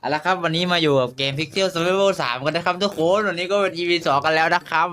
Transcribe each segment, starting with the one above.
เอาละครับวันนี้มาอยู่กับเกม Pixel Survival 3 กันนะครับทุกคนวันนี้ก็เป็น EP 2 กันแล้วนะครับ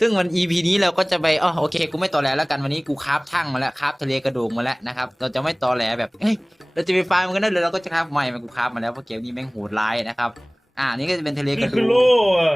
ซึ่งวัน EP นี้เราก็จะไปอ๋อโอเคกูไม่ตอแหลแล้วกันวันนี้กูคราฟทั้งมาแล้วคราฟทะเลกระดูกมาแล้วนะครับเราจะไม่ตอแหลแบบเฮ้ยเราจะไปฟาร์มกันได้เลยเราก็จะคราฟใหม่มากูคราฟมาแล้วเพราะเกมนี้แม่งโหดร้ายนะครับ อ่านี่ก็จะเป็นทะเลกนี่ระดูคือกโล่อะ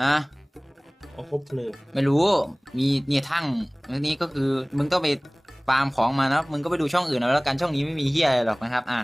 อะเอาครบเพลิงไม่รู้มีเนี่ยทั้งอันนี้ก็คือมึงต้องไปฟาร์มของมานะมึงก็ไปดูช่องอื่นเอาแล้วกันช่องนี้ไม่มีเฮียอะไรหรอกนะครับอะ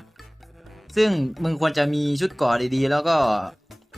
ซึ่งมึงควรจะมีชุดเกราะดีๆ แล้วก็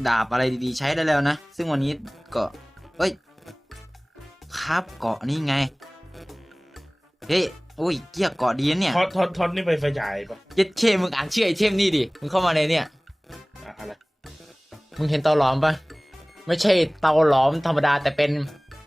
ดาบอะไรดีๆ ใช้ได้แล้วนะ ซึ่งวันนี้เกาะเฮ้ยครับเกาะนี่ไง เฮ้ยโอ้ยเกียเกาะดีนะเนี่ย ท็อตท็อตท็อตนี่ไปไฟฉายปะเจ็ดเคมึงอ่านชื่อไอเทมนี่ดิ มึงเข้ามาในเนี่ย อะอะไรมึงเห็นเตาหลอมปะไม่ใช่เตาหลอมธรรมดาแต่เป็น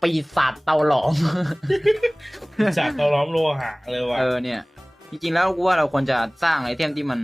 ปีศาจเตาหลอม จากเราล้อมโลหะเลยว่ะเออเนี่ย จริงๆแล้วกูว่าเราควรจะสร้างไอเทมที่มัน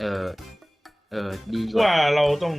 เออเออดีกว่าว่าเราต้อง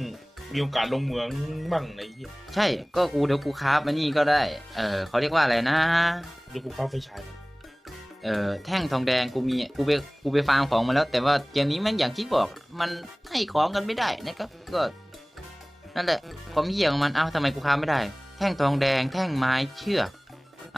มีโอกาสลงเหมืองบ้างในที่ใช่ก็กูเดี๋ยวกูคราฟมานี่ก็ได้ เออเขาเรียกว่าอะไรนะดูกูเข้าไฟฉาย เออแท่งทองแดงกูมีกูไปกูไปฟาร์มของมาแล้ว แต่ว่าเกมนี้มันอย่างที่บอกมันให้ของกันไม่ได้นะครับก็นั่นแหละความเหี้ยของมันอ้าวทำไมกูคราฟไม่ได้ แท่งทองแดงแท่งไม้เชือก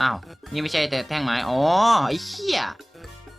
อ้าวนี่ไม่ใช่แต่แท่งไม้อ๋อไอ้เหี้ย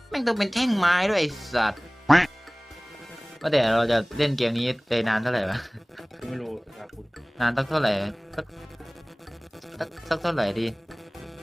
แม่งต้องเป็นแท่งไม้ด้วยไอ้สัตว์ ว่าแต่เราจะเล่นเกมนี้ไปนานเท่าไหร่วะกูไม่รู้ครับคุณนานสักเท่าไหร่สักสักสักเท่าไหร่ดี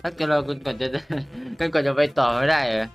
ถ้าเกิดเราก่อนจะกันก่อนจะไปต่อไม่ได้เหรอ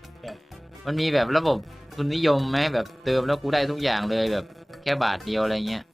มันมีแบบระบบทุนนิยมไหมแบบเติมแล้วกูได้ทุกอย่างเลยแบบแค่บาทเดียวอะไรเงี้ย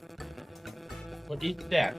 วันที่แดด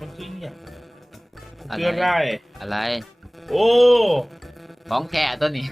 มันคือเนี่ยอะไรเพื่อได้อะไร โอ้ของแค่ตัวนี้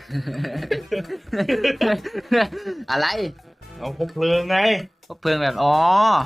อะไร เอาครบเพลิงไงคบเพลิงแบบอ๋อ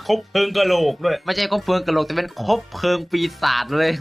ครบเพลิงกระโหลกด้วย ไม่ใช่คบเพลิงกระโหลกแต่เป็นคบเพลิงปีศาจเลย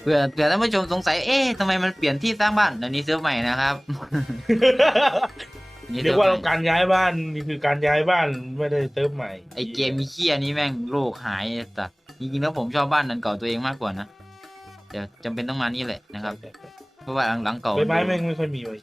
เผื่อเผื่อท่านผู้ชมสงสัยเอ๊ะทำไมมันเปลี่ยนที่สร้างบ้านเดี๋ยวนี้เซิร์ฟใหม่นะครับเรียกว่าเราการย้ายบ้านนี่คือการย้ายบ้านไม่ได้เติมใหม่ ไอเกมมีเคียนี้แม่งโลกหายไอ้สัตว์จริงๆแล้วผมชอบบ้านนั้นเก่าตัวเองมากกว่านะแต่จำเป็นต้องมานี่แหละนะครับ เพราะว่าหลังๆเก่าใบไม้แม่งไม่ค่อยมีไว้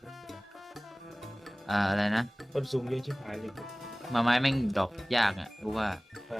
อ่าอะไรนะต้นสูงเยอะชิบหายเลยมาไม้แม่งดอกยากอะรู้ว่าใช่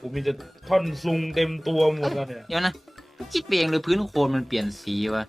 กูมีแต่ท่อนซุงเต็มตัวหมดแล้วเนี่ยเดี๋ยวนะกูคิดไปเองหรือพื้นโคลนมันเปลี่ยนสีวะ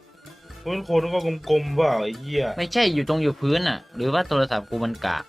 พื้นโคนก็กลมๆเปล่าไอ้เหี้ยไม่ใช่อยู่ตรงอยู่พื้นอะ หรือว่าโทรศัพท์กูมันกาก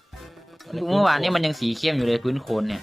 เมื่อวานนี่มันยังสีเข้มอยู่เลยพื้นโคลนเนี่ย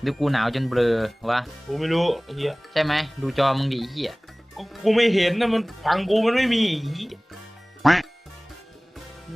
หรือกูหนาวจนเบลอวะกูไม่รู้ไอ้เหี้ยใช่ไหมดูจอมึงดีเหี้ยก็กูไม่เห็นนะมันฝั่งกูมันไม่มีไอ้เหี้ย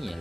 นี่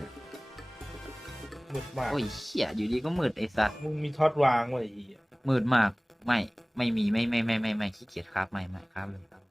มืดมากโอ้ยเหี้ยอยู่ดีก็มืดไอสัตว์มึงมีท็อตวางไว้ไอ้เหี้ยมืดมากไม่ไม่มีไม่ไม่ไม่ไม่ไม่ขี้เกียจครับไม่ไม่ครับเลยครับ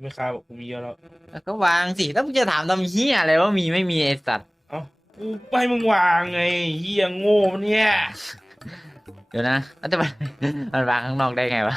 ไม่ค้าบอกกูมีเยอะแล้วแล้วก็วางสิแล้วมึงจะถามทำเหี้ยอะไรว่ามีไม่มีไอสัตว์เอ้ากูไปมึงวางไงไอ้เหี้ยโง่ปะเนี่ยเดี๋ยวนะแล้วจะไปมันวางข้างนอกได้ไงวะ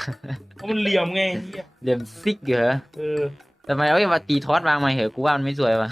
เพราะมันเหลี่ยมไงไอ้เหี้ยเหลี่ยมซิกเหรอเออทำไมเอาไอ้มาตีทอสวางมาเหอะกูว่ามันไม่สวยวะ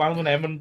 วางตรงไหนมัน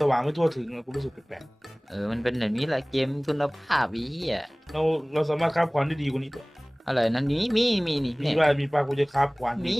สว่างไม่ทั่วถึงอะกูรู้สึกแปลกเออ มันเป็นแบบนี้แหละเกมคุณภาพอีเหี้ยๆเราเราสามารถคราบควันได้ดีกว่านี้ตัวอะไรนั้นมีมีมีนี่มีเนี่ยว่ามีปลากูจะคราบควันมี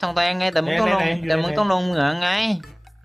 ทองแดงไงแต่มึงต้องลงไหนๆๆอยู่แต่มึงไหนๆต้องลงเหมืองไง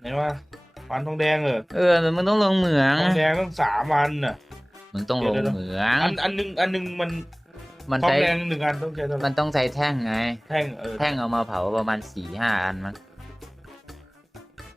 ไหนว่าควันทองแดงเออเออแต่มึงต้องลงเหมืองทองแดงต้องสามอันน่ะ มึงต้องลงเดี๋ยวๆเหมือง อันอันหนึงอันหนึงมันมันทองใช้แดงหนึ่งอันต้องใช้เท่าไหร่มันต้องใช้แท่งไง แท่งเออแท่งเอามาเผาประมาณสี่ห้าอันมั้ง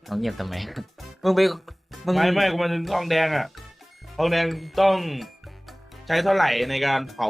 เอาเงียบทำไม มึงไป มึงไม่ไม่กูมาถึงทองแดงอะทองแดงต้องใช้เท่าไหร่ในการเผา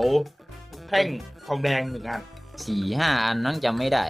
แท่งทองแดงหนึ่งอันสี่ห้าอันนั่งจำไม่ได้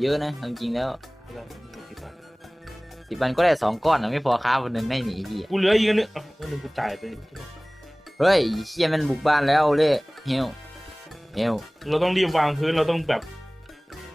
เยอะนะจริงๆแล้วสิบอันก็ได้สองก้อนนะไม่พอค้าวันหนึ่งได้หนีพี่กูเหลืออีกอันนึงอะอันหนึงกูจ่ายไปเฮ้ยไอ้เชี่ยมันบุกบ้านแล้วเล่เฮลเฮลเราต้องรีบวางพื้นเราต้องแบบ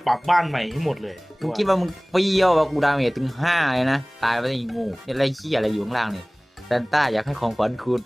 ปรับบ้านใหม่ให้หมดเลย มึงคิดว่ามึงเปรี้ยวว่ากูดาเมจถึงห้าเลยนะ ตายไปได้งูเนี่ยอะไรเชี่ยอะไรอยู่ข้างล่างเนี่ยแซนต้าอยากให้ของขวัญคุณ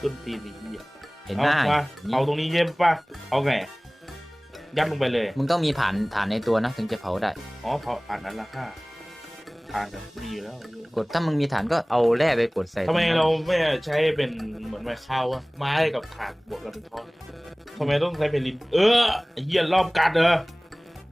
ต้นตีนนี่เหี้ยเห็นเอาหน้ามาเอาตรงนี้เย็บป่ะ เอาไง ยัดลงไปเลย มึงต้องมีฐานฐานในตัวนะ ถึงจะเผาได้ อ๋อเผาอ่านนั้นละห้าอ่านแบบมีอยู่แล้ว กดถ้ามึงมีฐานก็เอาแร่ไปกดใส่ทำไมตงนั้นเราไม่ใช้เป็นเหมือนไม้ข้าวอะไม้กับถ่านบวกกันเป็นท่อนทำไมต้องใช้เป็นลิ้นเออไอ้เหี้ยรอบกัดเออ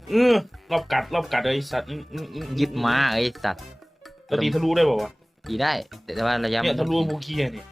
เออรอบกัดรอบกัดเลยไอ้สัตว์อื้ออื้ออื้อยึดม้าไอ้สัตว์แล้วตีทะลุได้ป่าวะตีได้ แต่ว่าระยะเนี่ยมัทะลุภูเคียเนี่ย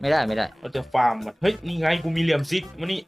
ไม่ได้ไม่ได้เราจะฟาร์มมันเฮ้ยนี่ไงกูมีเหลี่ยมซิกมานี่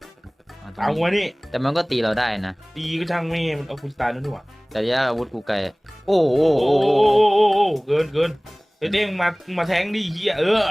เอาตรงตามนี้มานี่ แต่มันก็ตีเราได้นะ ตีก็ช่างแม่มันเอาคุณตายแล้วนี่หว่าแต่ระยะอาวุธกูไกลโอ้โหโอ้โอ้โหโหโอ้โหโอ้โหเกินเกินเฮ้ยเด้งมามาแทงดิเฮียเออ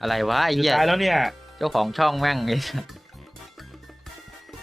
อะไรวะไอ้จะเหี้ยตายแล้วเนี่ย เจ้าของช่องแม่งไอ้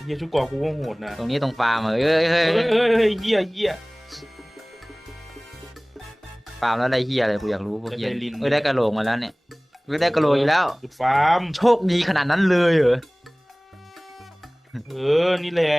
เฮียชุกกอกูก็โหดนะตรงนี้ตรงฟาร์มอะเอ้ยเฮ้ยเฮ้เฮ้ยยเฮ้ยเฮ้ยเฮียเฮีย ฟาร์มแล้วได้เหี้ยอะไรกูอยากรู้พวกเหี้ยได้ลิน เอ้ยได้กระโหลกมาแล้วเนี่ยเอ้ยได้กระโหลกอีกแล้ว จุดฟาร์ม โชคดีขนาดนั้นเลยเหรอเออ นี่แหละ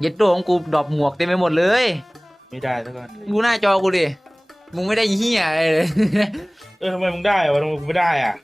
เย็ดโดของกูดรอปหมวกเต็มไปหมดเลย ไม่ได้สักอันเลยดูหน้าจอกูดิ มึงไม่ได้เหี้ยอะไรเลย เออทำไมมึงได้วะทำไมกูไม่ได้อะ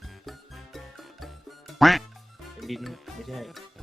ลินไม่ใช่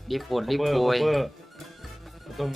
รีบกดรีบเวอโกร์ยเวอร์ต้อง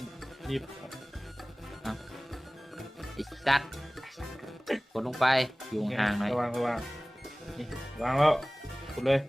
รีบไอ้จัดกดลงไปอยู่ห่างๆหน่อยระวังระวังนี่วางแล้วกดเลย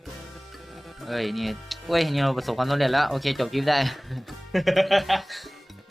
เอ้ยนี่เว้ยนี่เราประสบความสำเร็จแล้ว โอเคจบคลิปได้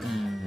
อืม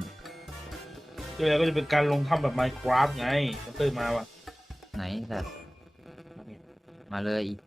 ก็เลยก็จะเป็นการลงถ้ำแบบ Minecraft ไงมอนเตอร์มาว่ะไหนสัตว์มาเลยอีก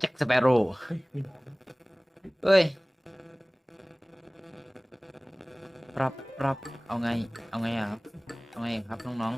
แจ็คสเปโร่เฮ้ยไม่มาเอ้ย รับรับเอาไง เอาไงอะครับ เอาไงครับน้อง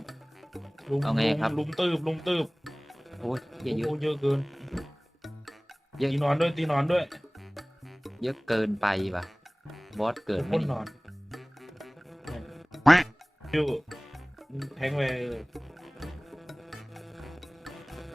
ลุมเอาไงครับ ลุมตืบลุมตืบๆโอ้ยเยอะเยอะโอ้เยอะเกินเยอะ ตีนอนด้วยตีนอนด้วยเยอะเกินไปป่ะ บอสเกิดไม่พ่นดีนอนฟิวแทงไป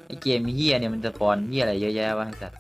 ไอเกมเฮียเนี่ยมันจะปอนเฮียอะไรเยอะแยะวะไอ้สัตว์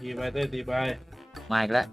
ตีไปเต้ยตีไปมาอีกแล้ว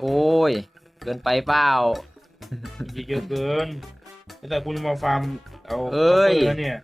โอ้ย เกินไปเปล่า เยอะเกิน แต่กูจะมาฟาร์มเอาเอ้ยคอปปอร์เนี่ย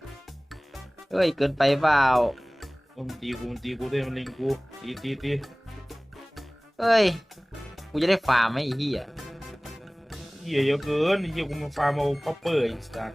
เอ้ยเกินไปเปล่ามันตีกูมันตีกูเต้ยมันลิงกูตีตีตีเอ้ยกูจะได้ฟาร์มไหมไอ้เฮียเหี้ยเยอะเกินเหี้ยกูมาฟาร์มเอาคอปเปอร์อีกสัส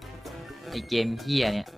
ไอเกมเฮียเนี่ย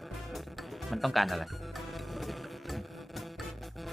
มันต้องการอะไร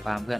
ฟาร์มเพื่อน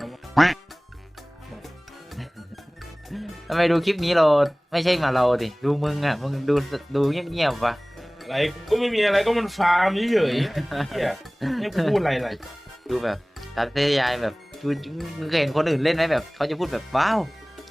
ทำไมดูคลิปนี้เราไม่ใช่มาเราดิดูมึงอะมึงดูดูเงียบๆวะอะไรก็ไม่มีอะไรก็มันฟาร์มเฉยๆเหี้ยไม่พูดอะไรเลยดูแบบตัดเตยายแบบดูมึงเคยเห็นคนอื่นเล่นไหมแบบเขาจะพูดแบบว้าว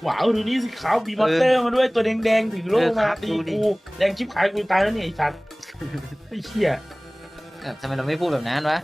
ว้าวดูนี่สิขาวบีมอนเตอร์มาด้วยตัวแดงๆถึงโลกเออคมารับตีดูดิกูแดงชิบหายกูตายแล้วเนี่ยไอ้สัตว์ไอ้เหี้ยเอ้าทำไมเราไม่พูดแบบนั้นวะ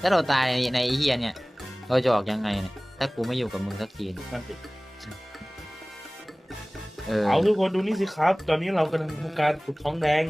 ถ้าเราตายในในไอ้เฮียเนี่ยเราจะออกยังไงเนี่ยถ้ากูไม่อยู่กับมึงสักที เนี่ยนั่นสิเออเอาทุกคนดูนี่สิครับ ตอนนี้เรากำลังทำการขุดทองแดง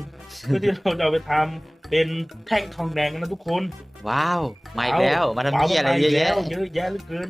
เพื่อที่เราจะเอาไปทำเป็นแท่งทองแดงกันนะทุกคนว้าวมาอีกแล้วมาทำเฮียอะไรเยอะแยะว้าวเยอะแยะเหลือเกิน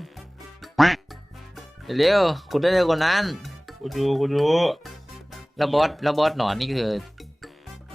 เร็วขุดได้เร็วกว่านั้นกูดูกูดูแล้วบอสแล้วบอสหนอนนี่คือ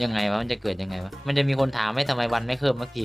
ยังไงวะมันจะเกิดยังไงวะมันจะมีคนถามไหมทำไมวันไม่เพิ่มสักที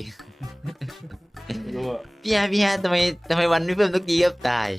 กูดูอะพี่ฮะพี่ฮะทำไมทำไมวันไม่เพิ่มสักทีครับตาย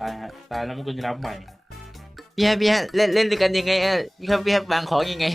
ตายฮะตายแล้วมันก็จะนับใหม่ พี่ฮะพี่ฮะเล่นเล่นด้วยกันยังไงอะพี่ครับพี่ฮะวางของยังไง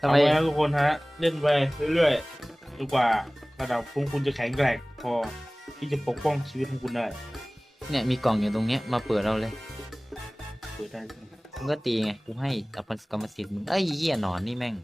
ทำเอาไม ไว้นะทุกคนฮะ เล่นไปเรื่อยๆจนกว่าระดับของคุณจะแข็งแกร่งพอที่จะปกป้องชีวิตของคุณได้เนี่ยมีกล่องอยู่ตรงเนี้ยมาเปิดเราเลย เปิดได้มึงก็ตีไง กูให้อภัสกรรมสิทธิ์มึงไอ้ยเหี้ยหนอนนี่แม่ง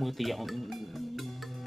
มือตีเอาอืมอืมอืมอืม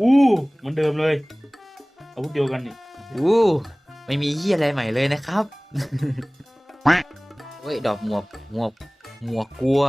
อู้เหมือนเดิมเลยอาวุธเดียวกันนี่อู้ ไม่มีเหี้ยอะไรใหม่เลยนะครับ เฮ้ยดอกหมวกหมวกหมวกกลัว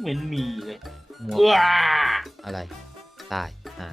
เหมือนมีเลยหมวกเอ้ออะไรตายอ่า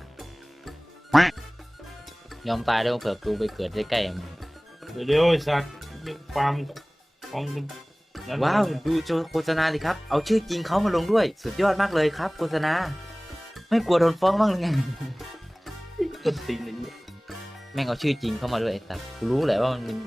ยอมตายแล้วเผื่อกูไปเกิดใกล้ๆมึงเดี๋ยวๆไอ้สัตว์ยังฟาร์มของนั้นว้าวดูโจโฆษณาดิครับ เอาชื่อจริงเขามาลงด้วย สุดยอดมากเลยครับ โฆษณา ไม่กลัวโดนฟ้องบ้างหรือไงต้นตีนอะไรเนี่ยแม่งเอาชื่อจริงเข้ามาด้วยไอ้สัตว์กูรู้แหละว่ามันเป็น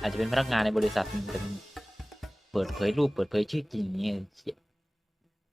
อาจจะเป็นพนักงานในบริษัทมันแต่มันเปิดเผยรูปเปิดเผยชื่อจริงอย่างเงี้ยเหี้ย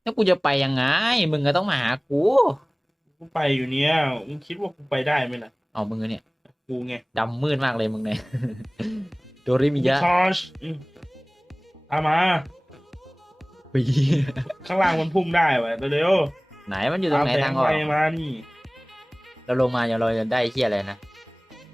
แล้วกูจะไปยังไง มึงก็ต้องมาหากู กูไปอยู่เนี่ยมึงคิดว่ากูไปได้ไหมล่ะเอามึงเนี่ย กูไงดำมืดมากเลยมึงเนี่ยโดริมิยะทอชอืมเอามาปีข้างล่างมันพุ่งได้วะเร็วไหนมันอยู่ๆตรตางมไหนแสทางงออกไฟมานี่เราลงมาอย่างเราจะได้เฮียอะไรนะ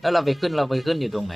แล้วเราไปขึ้นเราไปขึ้นอยู่ตรงไหน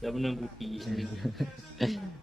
เดี๋ยวมันนึงกูตี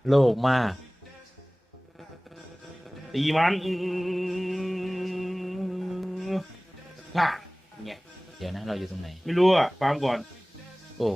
โลกมาก ตีมันอืมน่ะไงเดี๋ยวนะ เราอยู่ตรงไหน ไม่รู้อะฟาร์มก่อน โอ้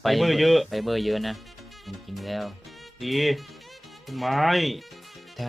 ไฟเบอร์เยอะ ไฟเบอร์เยอะนะ จริงๆแล้วดีต้นไม้แต่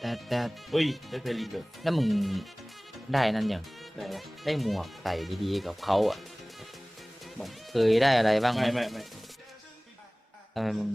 แต่แต่เฮ้ย ได้เพลินเลยแล้วมึงได้นั่นอย่างไหนวะ ได้หมวกใส่ดีๆกับเขาอะบอกเคยได้อะไรบ้างไหม ไม่ไม่ไม่ ทำไมมึง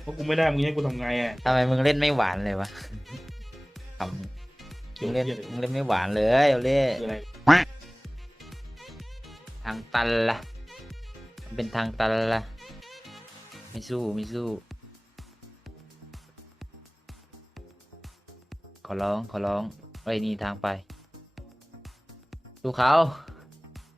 เพราะกูไม่ได้มึงให้กูทำไงอะทำไมมึงเล่นไม่หวานเลยวะทำมึงเล่นมึงเล่นไม่หวานเลยเอาเล่คืออะไรทางตันละมันเป็นทางตันละไม่สู้ไม่สู้ ขอร้องขอร้องไอ้ยนี่ทางไป ดูเขา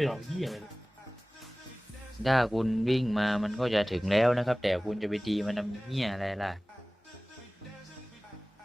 ไม่หรอกเหี้ยอะไรเลยถ้าคุณวิ่งมามันก็จะถึงแล้วนะครับ แต่คุณจะไปดีมันทำเหี้ยอะไรล่ะ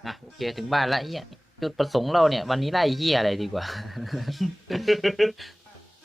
นะโอเคถึงบ้านละเหี้ยจุดประสงค์เราเนี่ย วันนี้ไล่เหี้ยอะไรดีกว่า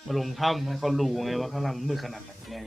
มาลงถ้ำให้เขารู้ไงว่าข้างล่างมันมืดขนาดไหนไง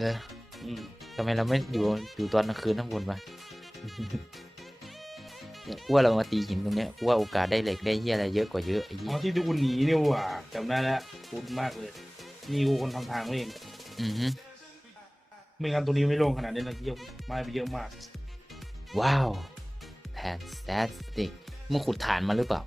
เอออืม ทำไมเราไม่อยู่อยู่ตอนกลางคืนข้างบนวะ เนี่ยกูว่าเรามาตีหินตรงเนี้ยกูว่าโอกาสได้เหล็กได้เหี้ยอะไรเยอะกว่าเยอะไอ้เหี้อ๋ยอที่ทุกคนหนีนี่หว่าจำได้แล้วคุ้นมากเลย นี่กูคนทำทางไว้เองอือฮึไม่งั้นตัวนี้ไม่ลงขนาดนี้นะเยี่ยมไม้ไปเยอะมาก ว้าว fantastic มึงขุดฐานมาหรือเปล่า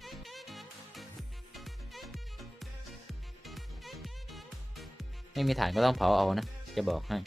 ไม่มีฐานก็ต้องเผาเอานะ จะบอกให้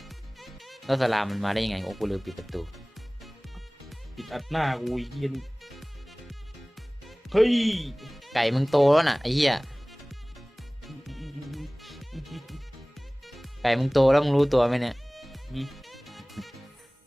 แล้วสลามมันมาได้ยังไง โอ้กูลืมปิดประตู ปิดอัดหน้ากูไอ้เหี้ยนี่ เฮ้ย ไก่มึงโตแล้วน่ะไอ้เหี้ย ไก่มึงโตแล้วมึงรู้ตัวไหมเนี่ยอืม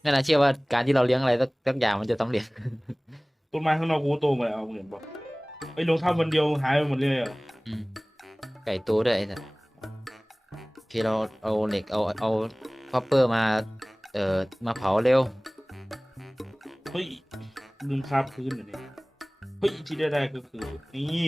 นั่นแหละเชื่อว่าการที่เราเลี้ยงอะไรสักสักอย่างมันจะสำเร็จ ต้นไม้ข้างนอกกูโตมาแล้วเหมือนบอกไอ้ยลงถ้ำวันเดียวหายไปหมดเลยเหรออืมไก่โตด้วยไอ้สัสโอเคเราเอาเหล็กเอาเอาคอปเปอร์มา เอ่อมาเผาเร็ว เฮ้ยลืมคาบพื้นอยู่นี่เฮ้ยที่ได้ได้ก็คือนี่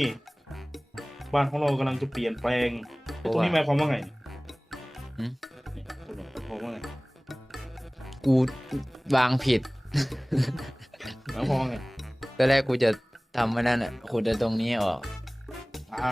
บ้านของเรากำลังจะเปลี่ยนแปลงเพราะตรงนี้หว่ามายความว่าไงหืมเนี่ยตรงนี้หมายความว่าไงกูวางผิดหมายความว่าไงตอนแรกกูจะทำไว้นั่นอะขุดแต่ตรงนี้ออก อะ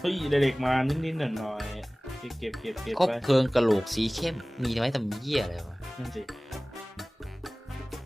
เฮ้ยได้เหล็กมานิดๆหน่อยๆเก็บเก็บเก็บเก็บคบไปเพลิงกระโหลกสีเข้มมีไว้ทำเหี้ยอะไรวะนั่นสิ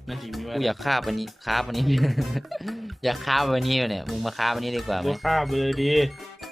นั่นสิมีไว้กูอยากฆ่าวันนี้ค้าวันนี้ อยากฆ่าวันนี้เนี่ยมึงมาฆ่าวันนี้ดีกว่าไหมก็ฆ่าไปเลยดี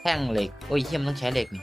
แท่งเหล็กโอ้ยเฮียมนต้องใช้เหล็กนี่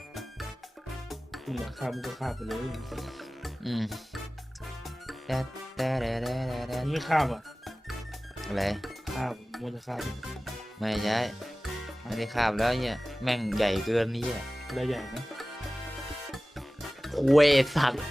มึงอยากฆ่ามึงก็ฆ่าไปเลยอืมแต่แต่แต่แต่แต่มึงไม่ฆ่าอะอะไรฆ่ามึงจะฆ่าดิไม่ใช่ไม่ได้คาบแล้วเนี่ยแม่งใหญ่เกินนี่อะอะไรใหญ่นะเวสัตว์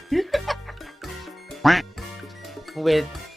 กูไป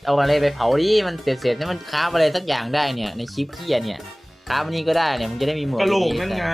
เอาอะไรไปเผาดิมันเสร็จเสร็จให้มันคาบอะไรสักอย่างได้เนี่ยในชิปเกียเนี่ยคาบอันนี้ก็ได้เนี่ยมันจะได้มีหมวกกะโหลกดีๆนั่นไง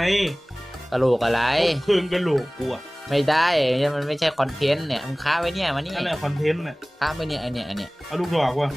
กะโหลกอะไรเพิ่งกะโหลกกูอะไม่ได้เนี่ยมันไม่ใช่คอนเทนต์เนี่ยมึงค้าไว้เนี่ยมานี่นั่นแหละคอนเทนต์น่ะค้าไปเนี่ยไอเนี่ยไอเนี่ยเอาลูกดอกว่ะ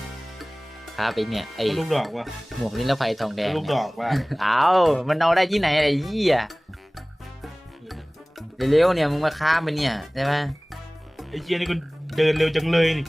ค้าไปเนี่ยไอเอาลูกดอกว่ะหมวกนิรภัยทองแดเอางลูกเนี่ดยอกว่ะเอามันเอาได้ที่ไหนไอ้เหี้ยเร็วๆเนี่ยมึงมาค้าไปเนี่ยใช่ไหมไอ้เจียนี่ก็เดินเร็วจังเลยนี่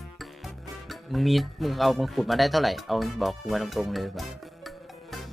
มึงมีมึงเอามึงขุดมาได้เท่าไหร่เอาบอกกูมาตรงๆเลยดีกว่า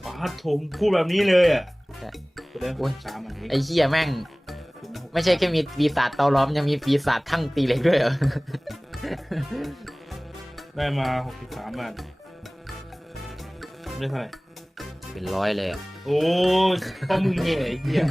ป้าดโถมพูดแบบนี้เลยอะใช่กูได้โอ้ยสามอันนี้ไอ้เหี้ยแม่ง ไม่ใช่แค่มีปีศาจเตาล้อมยังมีปีศาจทั้งตีเหล็กด้วยเหรอได้มาหกสิบสามอันได้เท่าไหร่เป็นร้อยเลยอะโอ้ยพ่อมึงเนี่ยไอ้เหี้ย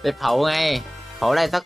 ไปเผาไง เผาได้สัก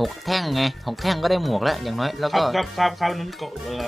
หกแท่งไงหกแท่งก็ได้หมวกแล้วอย่างน้อยแล้วครัก็บครับครับครับนั้นก็เออ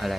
อะไร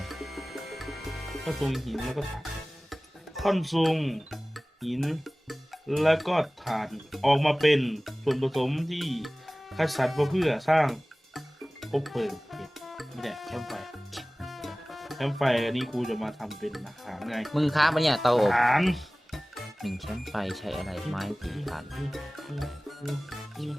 ก็ทรงหินแล้วก็ถ่านท่อนซุงหิน แล้วก็ถ่านออกมาเป็นส่วนผสมที่คัดสรรมาเพื่อสร้างคบเพลิงไม่ได้แคมป์ไฟแคมป์ไฟอันนี้กูจะมาทำเป็นอาหารไงมึงค้าปะเนี่ยเตาอบอาหาร หนึ่งแคมป์ไฟใช้อะไรไม้สีถ่าน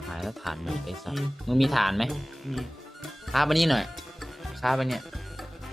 หายแล้วถ่านหมดไอ้สัสมึงมีถ่านไหมมีค้าปะนี่หน่อยค้าปะเนี่ย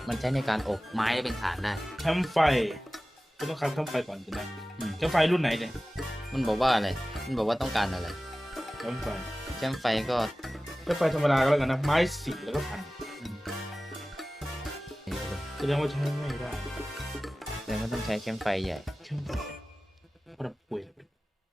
มันใช้ในการอบไม้ได้เป็นถ่านได้แคมป์ไฟก็ต้องขับแคมป์ไฟก่อนจะได้อืมแคมป์ไฟรุ่นไหนเนี่ยมันบอกว่าอะไร มันบอกว่าต้องการอะไรแคมป์ไฟแคมป์ไฟก็แคมป์ไฟธรรมดาก็แล้วกันนะไม้สีแล้วก็ถ่านแสดงว่าใช้ไม่ได้ แต่มันต้องใช้แคมป์ไฟใหญ่เข้มประดับป่วย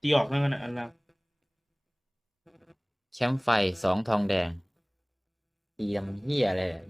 ตีออกนั่นกันอันละแคมป์ไฟสองทองแดงตีทำเหี้ยอะไรอะ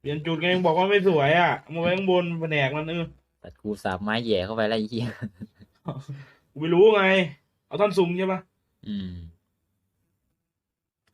เปลี่ยนจุดไงบอกว่าไม่สวยอะมาไว้ข้างบนแผนกมันเออแต่กูสาบไม้แหย่เข้าไปแล้วไอ้เหี้ยกูไม่รู้ไง เอาท่อนซุงใช่ปะอืม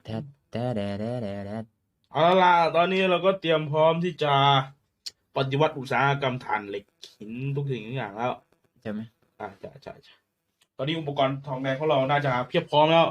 แท้แท้แท้แท้แท้แท้เอาละล่ะตอนนี้เราก็เตรียมพร้อมที่จะปฏิวัติอุตสาหกรรมถ่านเหล็กหินทุกสิ่งทุกอย่างแล้ว ใช่ไหมอ่าใช่ใช่ใช่ ตอนนี้อุปกรณ์ทองแดงของเราน่าจะเพียบพร้อมแล้ว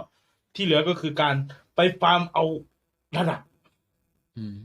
ที่เหลือก็คือการไปฟาร์มเอาระดับอืม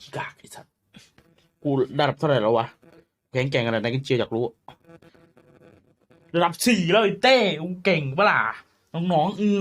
ขี้กากไอ้สัตว์กูระดับเท่าไหร่แล้ววะแข็งแกร่งขนาดไหนกันเชียร์อยากรู้ ระดับสี่แล้วไอ้เต้กูเก่งปะล่ะน้องๆอือ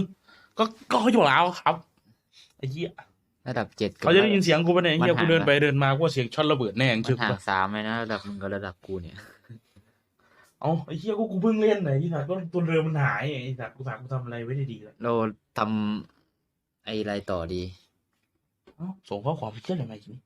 ก็ก็อยู่แล้วครับไอ้เหี้ยระดับเจ็ดกับเขาจะได้ยินเสียงกูปะเนี่ยไอ้เหี้ยมันห่างกูเดินไปเดินมากูว่าเสียงช็อตระเบิดแน่จริงมันเชื่อกูห่างปะสามเลยนะระดับมึงกับระดับกูเนี่ย เอาไอ้เหี้ยกูกูเพิ่งเล่นไหนไอ้สัตว์ก็ตัวเรือมันหายไอ้สัตว์กูสัตว์กูทำอะไรไว้ได้ดีแล้วเราทำไอ้อะไรต่อดี เอ้าส่งข้อความไปเที่ยวอะไรมาอีกนี่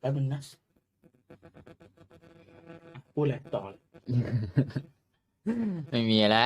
แป๊บนึงนะพูดอะไรต่อเลยไม่มีอะไร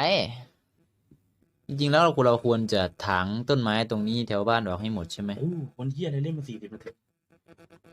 จริงๆแล้วเราควรเราควรจะถางต้นไม้ตรงนี้แถวบ้านออกให้หมดใช่ไหมโอ้คนเหี้ยอะไรเล่นมาสี่สิบนาที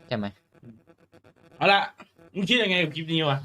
ใช่ไหมเอาละมึงคิดยังไงกับคลิปนี้วะ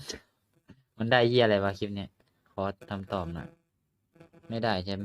มันได้เยี่ยอะไรวะคลิปเนี้ยขอทำตอบหน่อยไม่ได้ใช่ไหม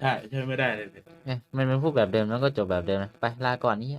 ใช่ใช่ไม่ได้เลย เอ๊ะมันมันพูดแบบเดิมแล้วก็จบแบบเดิมนะไปลาก่อนนี่